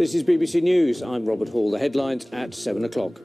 This is BBC News. I'm Robert Hall. The headlines at 7 o'clock.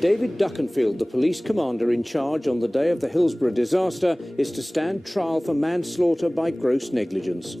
David Duckenfield, the police commander in charge on the day of the Hillsborough disaster, is to stand trial for manslaughter by gross negligence.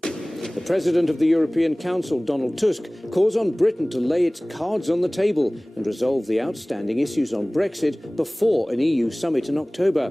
The President of the European Council, Donald Tusk, calls on Britain to lay its cards on the table and resolve the outstanding issues on Brexit before an EU summit in October.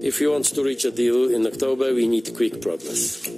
If we want to reach a deal in October, we need quick progress.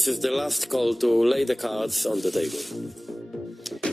This is the last call to lay the cards on the table.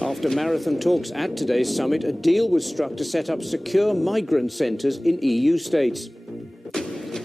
After marathon talks at today's summit, a deal was struck to set up secure migrant centres in EU states.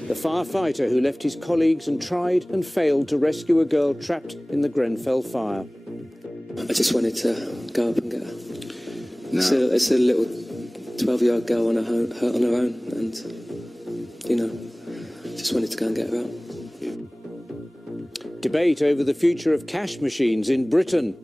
The firefighter who left his colleagues and tried and failed to rescue a girl trapped in the Grenfell fire. I just wanted to go up and get her. No. It's, a, it's a little 12 year old girl on her, on her own, and you know, just wanted to go and get her out. Debate over the future of cash machines in Britain.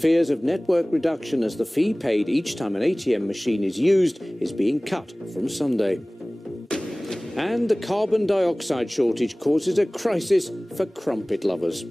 Fears of network reduction as the fee paid each time an ATM machine is used is being cut from Sunday. And the carbon dioxide shortage causes a crisis for crumpet lovers.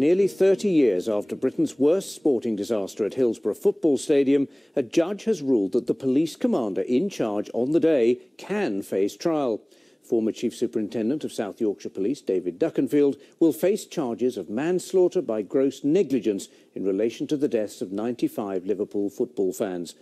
Nearly 30 years after Britain's worst sporting disaster at Hillsborough Football Stadium, a judge has ruled that the police commander in charge on the day can face trial. Former Chief Superintendent of South Yorkshire Police, David Duckenfield, will face charges of manslaughter by gross negligence in relation to the deaths of 95 Liverpool football fans.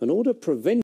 An order preventing